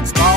bomb, sex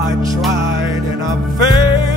I tried and I failed.